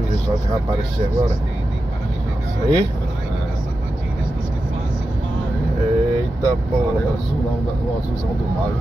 vai aparecer agora. Aí? Eita porra. O azulão, o azulzão do mar.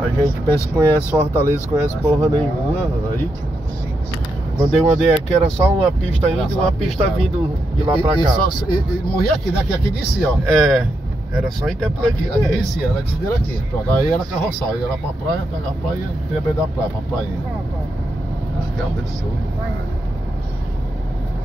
A gente pensa que conhece Fortaleza, conhece porra nenhuma. Aí. Quando eu andei aqui era só uma pista indo e uma pista vindo de lá pra E, cá. só, e, e morria aqui, né? Aqui, aqui descia, ó. É, era só até por aqui mesmo. descia, era descia aqui. Pronto, aí era carroçal, ia lá pra praia, pegar a praia, ia beber da praia, pra praia. Aqui é um absurdo.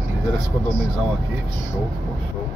Fizeram esse condomínio aqui, show, ficou show.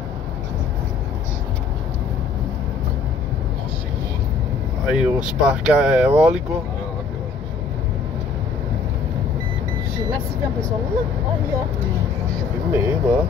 Aí os parques eólicos. Lá se vê uma pessoa lá, ali, ó. E mesmo, ó.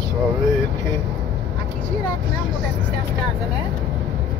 Só ver ele que. Aqui direto, né? Amor, deve ser as casas, né?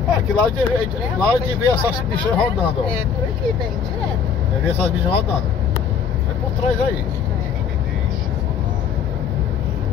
Ah, aqui lá de, de- lá de ver essas bichas rodando, ó. É, por aqui, bem, direto. É ver essas bichas rodando. Vai por trás aí.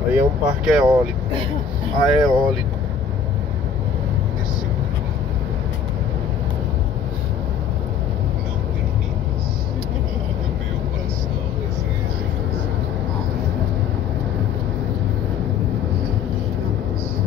Aí é um parque eólico. Aeólico.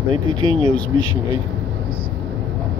Nem pequenininho os bichinhos aí.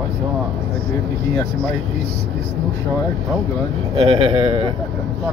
Rapaz, é uma é aquele pequenininho assim, mas isso, isso no chão é tão grande. É.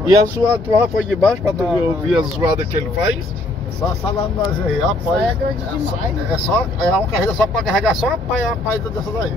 E a zoada, tu lá foi de baixo pra tu Não, ver- não, ouvir a não. zoada que ele faz? Só salando nós aí, rapaz. é grande só- demais, né? É só, é uma carreira só pra carregar só uma paia, uma paia dessa daí.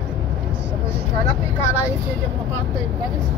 A gente vai lá picar aí, se ele ter, dá esse.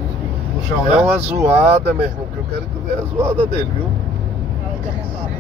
No chão, É né? uma zoada, meu irmão, que eu quero tu ver a zoada dele, viu? Montava.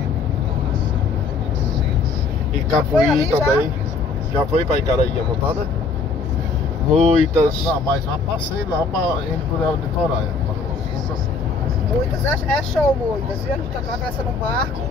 E Capuí também. Já foi pra Icaraí a montada? Muitas. Não, mas já passei lá pra indo por ela de Toraia. Muitas, é, é show, muitas, viu? A gente atravessa no barco,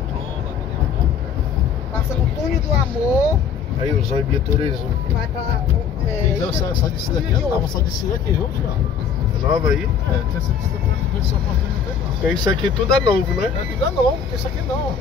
passa no túnel do amor, Aí o Zambia Turismo. vai pra. É, essa, essa descida aqui, eu tava essa descida aqui, viu, Thiago? É nova aí? É, tem essa descida pra ver se eu posso não tem não. Porque isso aqui tudo é novo, né? É tudo é novo, porque isso aqui não.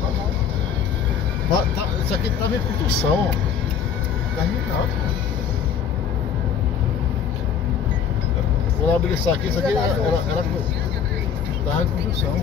Tá não. Tá, tá, isso aqui tava em construção. Terminado. Quando abri isso aqui, isso aqui era, era, era tava em construção.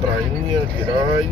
Prainha, Quirais.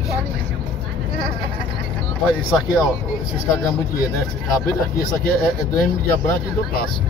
Mas isso aqui, ó, esses caras ganham muito dinheiro, né? Esse cabelo aqui, isso aqui é, é do M Dia Branco e do Taço.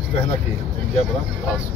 Esse terreno aqui, M Dia Branco e Taço.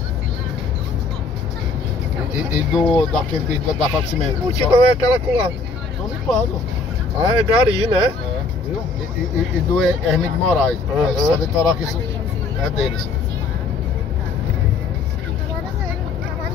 E, e do, daquele da, fábrica de cimento. Multidão é aquela colar. Estão limpando. Ah, é Gari, né? É, viu? E, e, e do Hermínio de Moraes. Aham. Esse litoral aqui isso é deles.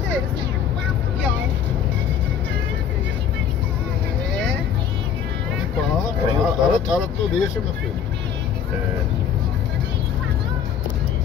Deles, né? Peão. É. Limpando, Aí o era, era turista, meu filho. É.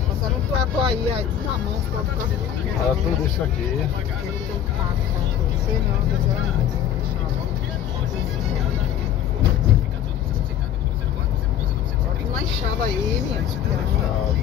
Passaram um plato aí, aí na mão, ficou por causa do Era turista aqui. Sei não, não. Enxada aí, minha. Ah,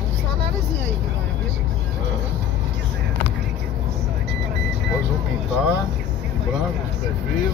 Um saláriozinho aí viu? Depois vão pintar, branco, perfil.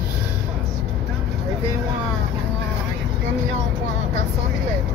Aí vem uma, uma um caminhão com a caçamba e leva.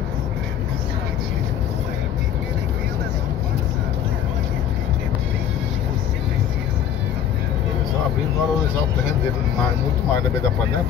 E valorizar o terreno dele mais, muito mais na beira da né?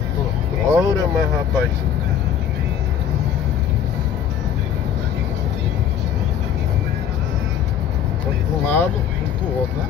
Ora, mas rapaz. Tanto para um lado como para o outro, né?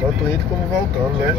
Tanto indo como voltando, né? É.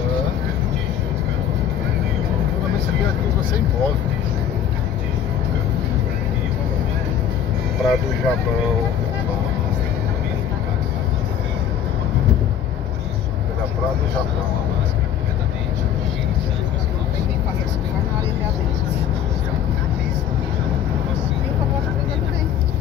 Toda vez que você vem aqui, você envolve. Praia do Japão.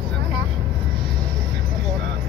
Vai lá. Com a bola.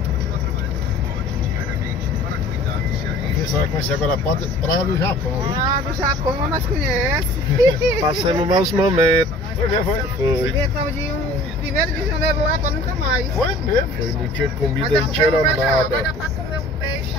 Quem sabe conhecer agora a praia do Japão, viu? Ah, do Japão nós conhece. Passamos maus momentos. Foi mesmo, foi? Foi. Inventamos de um primeiro de janeiro lá pra nunca mais. Foi mesmo. Foi, não tinha comida, é não tinha nada. Era pra comer um peixe,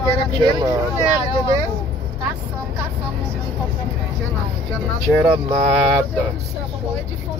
amor. Não Que era tinha primeiro de nada. janeiro, entendeu? Caçamos, caçamos, não encontramos. Tinha não, tinha Não nada. tinha Meu nada. Deus do céu, vou morrer de fome.